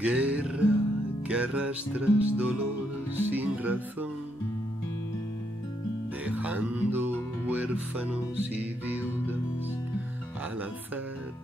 Guerra que arrastras dolor sin razón, dejando huérfanos y viudas al azar.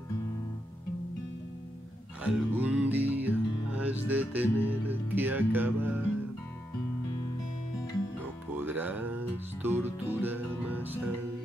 Algún día has de tener que acabar, no podrás torturar más al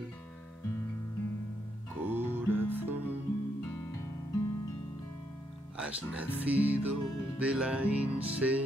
Has nacido de la insensatez.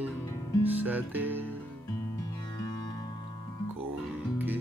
Con que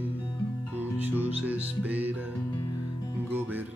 muchos esperan gobernar.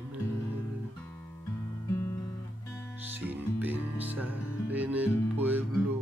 Sin pensar en el pueblo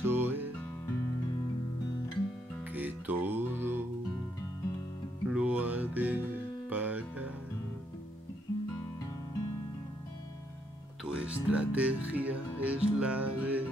soe que todo lo ha de Tu estrategia es la de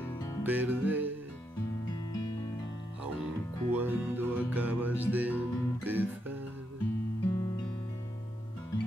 perder, aun cuando acabas de empezar.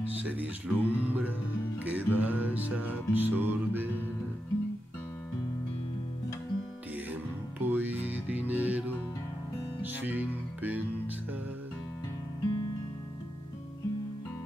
Se vislumbra que vas a absorber tiempo y dinero sin pensar.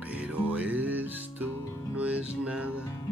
Pero esto no es nada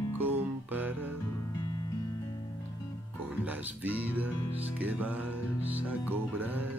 con las vidas que vas a cobrar.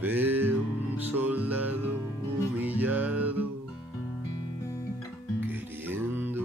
Ve un soldado humillado queriendo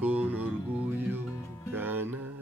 con orgullo ganar.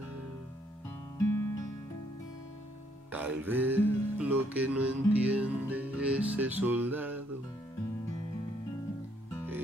Tal vez lo que no entiende ese soldado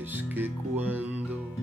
es que cuando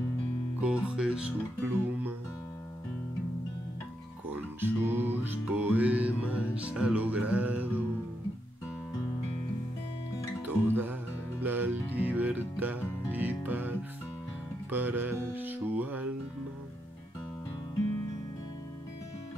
coge su pluma con sus poemas ha logrado toda la libertad y paz para su alma.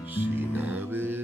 Sin haber